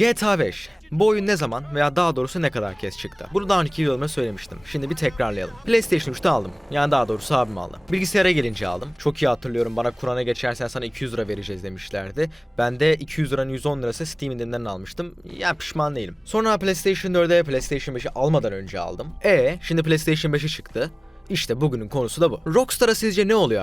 GTA 5. Bu oyun ne zaman veya daha doğrusu ne kadar kez çıktı? Bunu daha önceki videolarımda söylemiştim. Şimdi bir tekrarlayalım. PlayStation 3'te aldım. Yani daha doğrusu abim aldı. Bilgisayara gelince aldım. Çok iyi hatırlıyorum bana Kur'an'a geçersen sana 200 lira vereceğiz demişlerdi. Ben de 200 liranın 110 lirası Steam indirinden almıştım. Ya pişman değilim. Sonra PlayStation 4'e PlayStation 5'i almadan önce aldım. E şimdi PlayStation 5'i çıktı. İşte bugünün konusu da bu. Rockstar'a sizce ne oluyor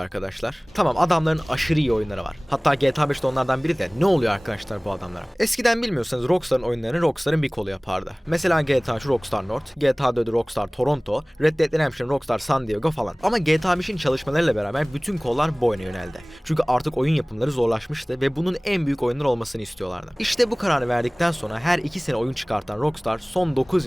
arkadaşlar? Tamam adamların aşırı iyi oyunları var. Hatta GTA 5'te onlardan biri de ne oluyor arkadaşlar bu adamlara? Eskiden bilmiyorsanız Rockstar'ın oyunlarını Rockstar'ın bir kolu yapardı. Mesela GTA 3 Rockstar North, GTA 4'ü Rockstar Toronto, Red Dead Redemption Rockstar San Diego falan. Ama GTA 5'in çalışmalarıyla beraber bütün kollar bu oyuna yöneldi. Çünkü artık oyun yapımları zorlaşmıştı ve bunun en büyük oyunlar olmasını istiyorlardı. İşte bu kararı verdikten sonra her 2 sene oyun çıkartan Rockstar son 9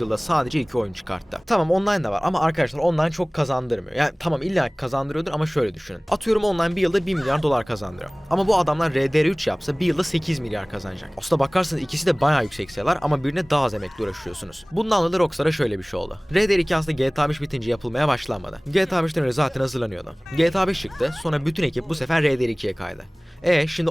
yılda sadece 2 oyun çıkarttı. Tamam online da var ama arkadaşlar online çok kazandırmıyor. Yani tamam illa kazandırıyordur ama şöyle düşünün. Atıyorum online bir yılda 1 milyar dolar kazandırıyor. Ama bu adamlar RDR3 yapsa bir yılda 8 milyar kazanacak. Aslında bakarsanız ikisi de bayağı yüksek sayılar ama birine daha az emekli uğraşıyorsunuz. Bundan dolayı Rockstar'a şöyle bir şey oldu. RDR2 aslında GTA 5 bitince yapılmaya başlanmadı. GTA 5'ten önce zaten hazırlanıyordu. GTA 5 çıktı sonra bütün ekip bu sefer RDR2'ye kaydı. E şimdi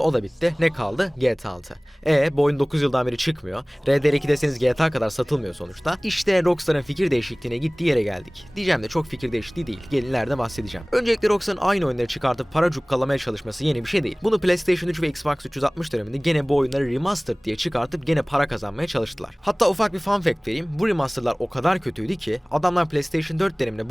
o da bitti. Ne kaldı? GTA 6. E bu oyun 9 yıldan beri çıkmıyor. RDR2 deseniz GTA kadar satılmıyor sonuçta. İşte Rockstar'ın fikir değişikliğine gittiği yere geldik. Diyeceğim de çok fikir değişikliği değil. Gelin ileride bahsedeceğim. Öncelikle Rockstar'ın aynı oyunları çıkartıp para cukkalamaya çalışması yeni bir şey değil. Bunu PlayStation 3 ve Xbox 360 döneminde gene bu oyunları remastered diye çıkartıp gene para kazanmaya çalıştılar. Hatta ufak bir fun fact vereyim. Bu remasterlar o kadar kötüydü ki adamlar PlayStation 4 döneminde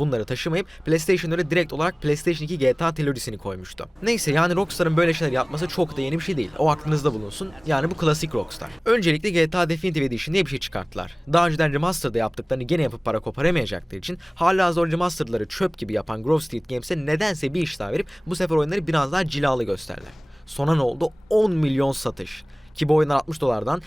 bunları taşımayıp PlayStation 4'e direkt olarak PlayStation 2 GTA trilojisini koymuştu. Neyse yani Rockstar'ın böyle şeyler yapması çok da yeni bir şey değil. O aklınızda bulunsun. Yani bu klasik Rockstar. Öncelikle GTA Definitive Edition diye bir şey çıkarttılar. Daha önceden remaster'da yaptıklarını gene yapıp para koparamayacakları için hala zor remaster'ları çöp gibi yapan Grove Street Games'e nedense bir iş daha verip bu sefer oyunları biraz daha cilalı gösterdiler. Sonra ne oldu? 10 milyon satış. Ki bu oyunlar 60 dolardan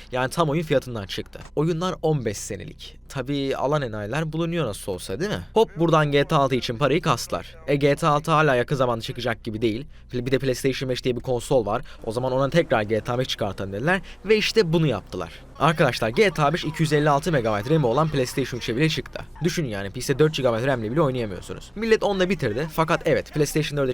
yani tam oyun fiyatından çıktı. Oyunlar 15 senelik. Tabii alan enayiler bulunuyor nasıl olsa değil mi? Hop buradan GTA 6 için parayı kastılar. E GTA 6 hala yakın zamanda çıkacak gibi değil. Bir de PlayStation 5 diye bir konsol var. O zaman ona tekrar GTA 5 çıkartalım dediler. Ve işte bunu yaptılar. Arkadaşlar GTA 5 256 MB RAM'i olan PlayStation 3'e bile çıktı. Düşünün yani PC'de 4 GB RAM'le bile oynayamıyorsunuz. Millet onunla bitirdi fakat evet PlayStation 4'e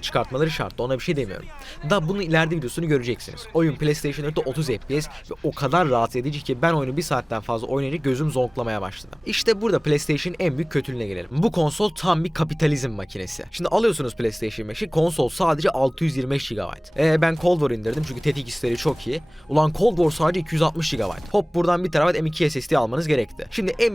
çıkartmaları şarttı ona bir şey demiyorum. Da bunun ileride videosunu göreceksiniz. Oyun PlayStation 4'te 30 FPS ve o kadar rahatsız edici ki ben oyunu bir saatten fazla oynayınca gözüm zonklamaya başladı. İşte burada PlayStation'ın en büyük kötülüğüne gelelim. Bu konsol tam bir kapitalizm makinesi. Şimdi alıyorsunuz PlayStation 5'i konsol sadece 625 GB. Ee, ben Cold War indirdim çünkü tetik isteği çok iyi. Ulan Cold War sadece 260 GB. Hop buradan 1 TB M2 SSD almanız gerekti. Şimdi en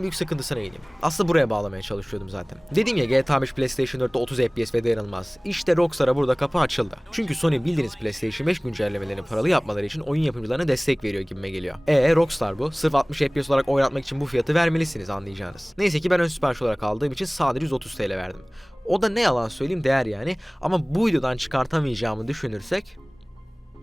büyük sıkıntısına geleyim. Aslında buraya bağlamaya çalışıyordum zaten. Dedim ya GTA 5 PlayStation 4'te 30 FPS ve dayanılmaz. İşte Rockstar'a burada kapı açıldı. Çünkü Sony bildiğiniz PlayStation 5 güncellemelerini paralı yapmaları için oyun yapımcılarına destek veriyor gibime geliyor. E Rockstar bu. Sırf 60 FPS olarak oynatmak için bu fiyatı vermelisiniz anlayacağınız. Neyse ki ben ön sipariş olarak aldığım için sadece 130 TL verdim. O da ne yalan söyleyeyim değer yani. Ama bu videodan çıkartamayacağımı düşünürsek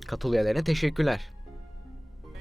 katıl teşekkürler.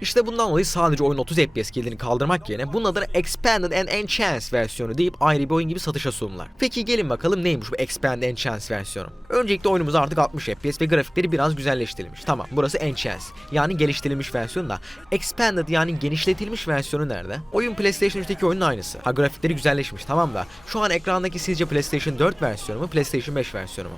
İşte bundan dolayı sadece oyun 30 FPS geldiğini kaldırmak yerine bunun adına Expanded and Enhanced versiyonu deyip ayrı bir oyun gibi satışa sundular. Peki gelin bakalım neymiş bu Expanded and Enhanced versiyonu. Öncelikle oyunumuz artık 60 FPS ve grafikleri biraz güzelleştirilmiş. Tamam burası Enhanced yani geliştirilmiş versiyon da Expanded yani genişletilmiş versiyonu nerede? Oyun PlayStation 3'teki oyunun aynısı. Ha grafikleri güzelleşmiş tamam da şu an ekrandaki sizce PlayStation 4 versiyonu mu PlayStation 5 versiyonu mu?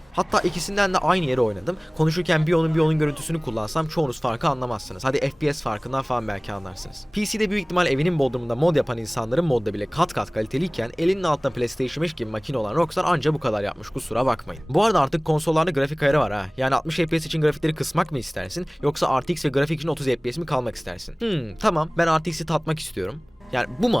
Hatta ikisinden de aynı yere oynadım. Konuşurken bir onun bir onun görüntüsünü kullansam çoğunuz farkı anlamazsınız. Hadi FPS farkından falan belki anlarsınız. PC'de büyük ihtimal evinin bodrumunda mod yapan insanların modda bile kat kat kaliteliyken elinin altında PlayStation 5 gibi makine olan Rockstar anca bu kadar yapmış kusura bakmayın. Bu arada artık konsollarda grafik ayarı var ha. Yani 60 FPS için grafikleri kısmak mı istersin yoksa RTX ve grafik için 30 FPS mi kalmak istersin? Hmm tamam ben RTX'i tatmak istiyorum. Yani bu mu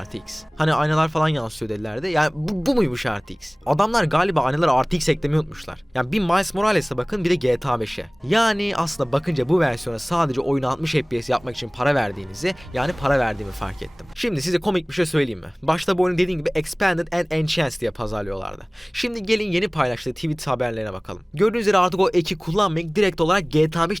RTX? Hani aynalar falan yansıyor dedilerdi. Yani bu, bu muymuş RTX? Adamlar galiba aynalara RTX eklemeyi unutmuşlar. Yani bir Miles Morales'e bakın bir de GTA 5'e. Yani aslında bakınca bu versiyona sadece oyunu 60 FPS yapmak için para verdiğinizi yani para verdiğimi fark ettim. Şimdi size komik bir şey söyleyeyim mi? Başta bu oyunu dediğim gibi Expanded and Enhanced diye pazarlıyorlardı. Şimdi gelin yeni paylaştığı tweet haberlerine bakalım. Gördüğünüz üzere artık o eki kullanmayıp direkt olarak GTA 5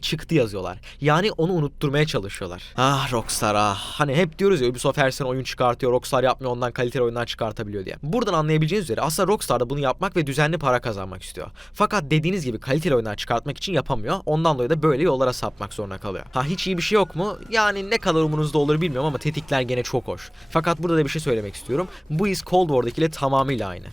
çıktı yazıyorlar. Yani onu unutturmaya çalışıyorlar. Ah Rockstar ah. Hani hep diyoruz ya Ubisoft her sene oyun çıkartıyor. Rockstar yapmıyor ondan kaliteli oyunlar çıkartabiliyor diye. Buradan anlayabileceğiniz üzere aslında Rockstar da bunu yapmak ve düzenli para kazanmak istiyor. Fakat dediğiniz gibi kaliteli oyunlar çıkartmak için yapamıyor. Ondan dolayı da böyle yollara sapmak zorunda kalıyor. Ha hiç iyi bir şey yok mu? Yani ne kadar umurunuzda olur bilmiyorum ama tetikler gene çok hoş. Fakat burada da bir şey söylemek istiyorum. Bu iz Cold War'dakiyle tamamıyla aynı.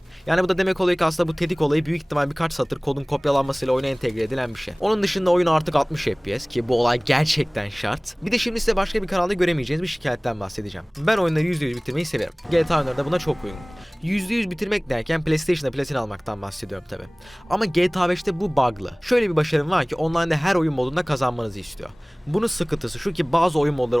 Yani bu da demek oluyor ki aslında bu tetik olayı büyük ihtimal birkaç satır kodun kopyalanmasıyla oyuna entegre edilen bir şey. Onun dışında oyun artık 60 FPS ki bu olay gerçekten şart. Bir de şimdi size başka bir kanalda göremeyeceğiniz bir şikayetten bahsedeceğim. Ben oyunları %100 bitirmeyi severim. GTA oyunları da buna çok uygun. %100 bitirmek derken PlayStation'da platin almaktan bahsediyorum tabi. Ama GTA 5'te bu bug'lı. Şöyle bir başarım var ki online'da her oyun modunda kazanmanızı istiyor. Bunun sıkıntısı şu ki bazı oyun modları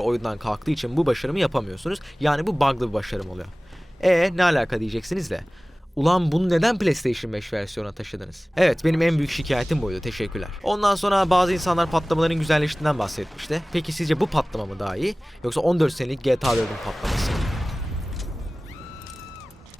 oyundan kalktığı için bu başarımı yapamıyorsunuz. Yani bu bug'lı bir başarım oluyor. E ne alaka diyeceksiniz de. Ulan bunu neden PlayStation 5 versiyona taşıdınız? Evet benim en büyük şikayetim buydu teşekkürler. Ondan sonra bazı insanlar patlamaların güzelleştiğinden bahsetmişti. Peki sizce bu patlama mı daha iyi yoksa 14 senelik GTA 4'ün patlaması mı?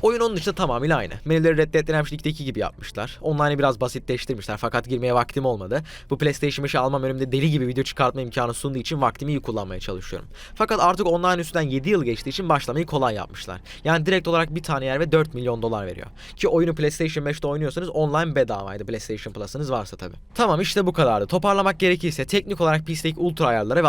Oyun onun dışında tamamıyla aynı. Menüleri Red Dead Redemption 2'deki gibi yapmışlar. Online'ı biraz basitleştirmişler fakat girmeye vaktim olmadı. Bu PlayStation 5'i almam önümde deli gibi video çıkartma imkanı sunduğu için vaktimi iyi kullanmaya çalışıyorum. Fakat artık online üstünden 7 yıl geçtiği için başlamayı kolay yapmışlar. Yani direkt olarak bir tane yer ve 4 milyon dolar veriyor. Ki oyunu PlayStation 5'te oynuyorsanız online bedavaydı PlayStation Plus'ınız varsa tabi. Tamam işte bu kadardı. Toparlamak gerekirse teknik olarak PC'deki ultra ayarlara ve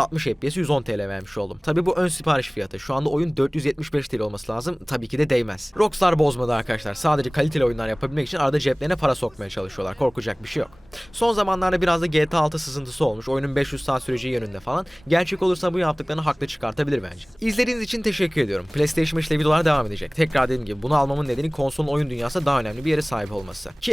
60 FPS 110 TL vermiş oldum. Tabi bu ön sipariş fiyatı. Şu anda oyun 475 TL olması lazım. Tabii ki de değmez. Rockstar bozmadı arkadaşlar. Sadece kaliteli oyunlar yapabilmek için arada ceplerine para sokmaya çalışıyorlar. Korkacak bir şey yok. Son zamanlarda biraz da GTA 6 sızıntısı olmuş. Oyunun 500 saat süreceği yönünde falan. Gerçek olursa bu yaptıklarını haklı çıkartabilir bence. İzlediğiniz için teşekkür ediyorum. PlayStation 5 ile videolar devam edecek. Tekrar dediğim gibi bunu almamın nedeni konsolun oyun dünyasında daha önemli bir yere sahip olması. Ki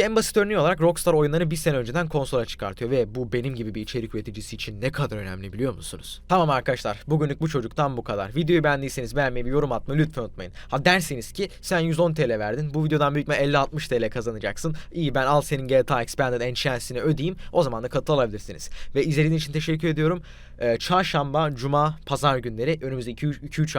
en basit örneği olarak Rockstar oyunları bir sene önceden konsola çıkartıyor ve bu benim gibi bir içerik üreticisi için ne kadar önemli biliyor musunuz? Tamam arkadaşlar bugünlük bu çocuktan bu kadar. Videoyu beğendiyseniz beğenmeyi ve yorum atmayı lütfen unutmayın. Ha derseniz ki sen 110 TL verdin. Bu videodan büyük ihtimalle 50-60 TL kazanacaksın. İyi ben al senin GTA Expanded Enchance'ini ödeyeyim. O zaman da katıl alabilirsiniz. Ve izlediğiniz için teşekkür ediyorum. Ee, çarşamba, cuma, pazar günleri önümüzde 2-3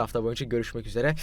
hafta boyunca görüşmek üzere.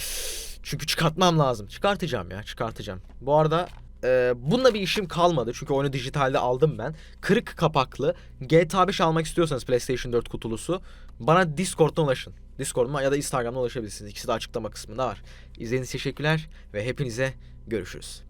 Çünkü çıkartmam lazım. Çıkartacağım ya çıkartacağım. Bu arada e, bununla bir işim kalmadı. Çünkü oyunu dijitalde aldım ben. Kırık kapaklı GTA 5 almak istiyorsanız PlayStation 4 kutulusu bana Discord'dan ulaşın. Discord'uma ya da Instagram'dan ulaşabilirsiniz. İkisi de açıklama kısmında var. İzlediğiniz için teşekkürler ve hepinize görüşürüz.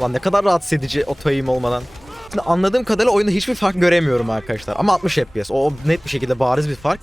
Ulan ne kadar rahatsız edici o tayım olmadan. Şimdi anladığım kadarıyla oyunda hiçbir fark göremiyorum arkadaşlar. Ama 60 FPS. O net bir şekilde bariz bir fark.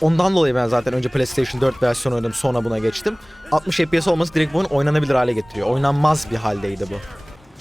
Ondan dolayı ben zaten önce PlayStation 4 versiyonu oynadım sonra buna geçtim. 60 FPS olması direkt bunu oynanabilir hale getiriyor. Oynanmaz bir haldeydi bu.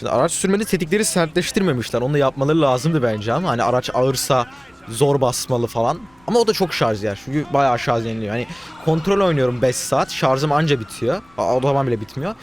Şimdi araç sürmede tetikleri sertleştirmemişler. Onu da yapmaları lazımdı bence ama hani araç ağırsa zor basmalı falan. Ama o da çok şarj yer. Çünkü bayağı şarj yeniliyor. Hani kontrol oynuyorum 5 saat. Şarjım anca bitiyor. O zaman bile bitmiyor.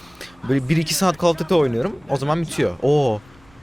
Böyle 1-2 saat Duty oynuyorum. O zaman bitiyor. Oo.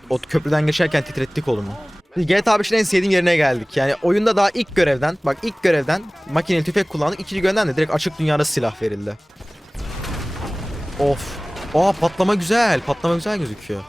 O köprüden geçerken titrettik kolumu. GTA 5'in en sevdiğim yerine geldik. Yani oyunda daha ilk görevden, bak ilk görevden makineli tüfek kullandık. İkinci görevden de direkt açık dünyada silah verildi. Of. Aa patlama güzel. Patlama güzel gözüküyor.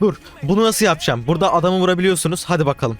Dur. Bunu nasıl yapacağım? Burada adamı vurabiliyorsunuz. Hadi bakalım.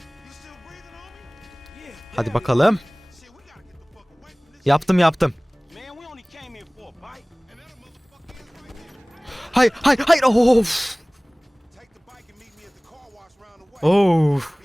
Hadi bakalım. Yaptım yaptım. Hayır hayır hayır. Of. Of.